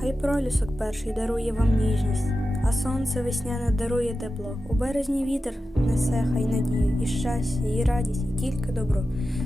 Хай пролісок перший дарує вам ніжність, а сонце весняне дарує тепло. У березні вітер несе хай надію, і щастя, і радість, і тільки добро.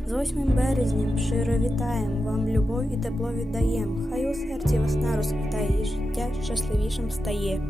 З 8 березням щиро вітаєм, вам любов і тепло віддаєм. Хай у серці весна розквітає, і життя щасливішим стає.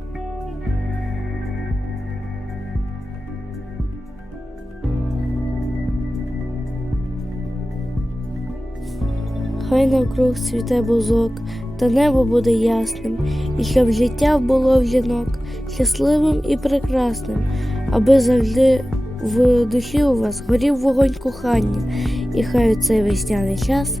Хай навкруг цвіте бузок, та небо буде ясним, і щоб життя було в жінок щасливим і прекрасним, аби завжди в душі у вас горів вогонь кохання, і хай у цей весняний час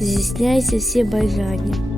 здійсняться всі бажання.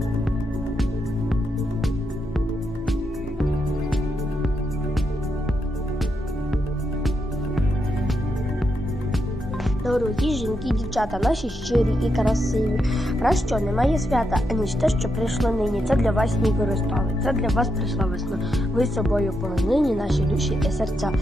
Дорогі жінки, дівчата, наші щирі і красиві. Про що немає свята, аніж те, що прийшло нині. Це для вас ніби розпали, це для вас прийшла весна. Ви собою полонені, наші душі і серця.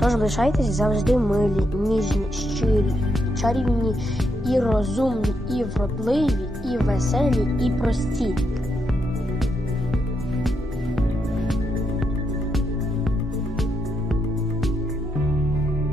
Тож лишайтесь завжди милі, ніжні, щирі, чарівні, і розумні, і вродливі, і веселі, і прості.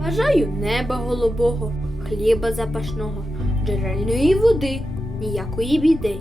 Бажаю неба голубого, хліба запашного, джерельної води, ніякої біди.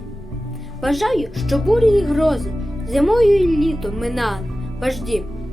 Бажаю, що бурі і грози, зимою і літом минали. Ваш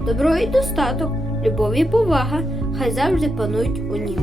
добро і достаток, любов і повага, хай завжди панують у нім.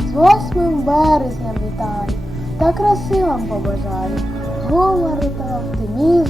З 8 березня вітаю, та краси вам побажаю, гумору та оптимізму,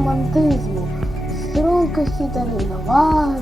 романтизму, стрункості та рівноваги,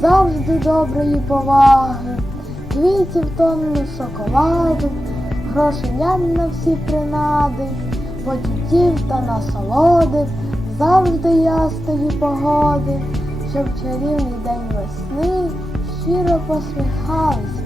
завжди доброї поваги, квітів тонну шоколаду, грошенят на всі принади, почуттів та насолоди, завжди ясної погоди, щоб чарівний день весни щиро посміхались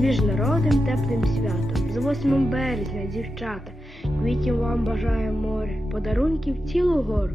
міжнародним теплим святом, з 8 березня, дівчата, квітів вам бажає море, подарунків цілу гору,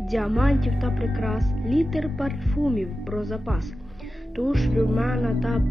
діамантів та прикрас, літер парфумів про запас, туш, румяна та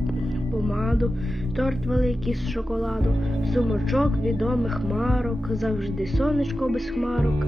помаду, торт великий з шоколаду, сумочок відомих марок, завжди сонечко без хмарок,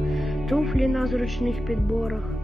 туфлі на зручних підборах,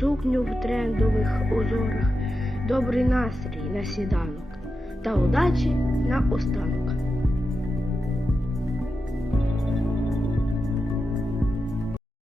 сукню в трендових узорах, добрий настрій на сніданок та удачі на останок.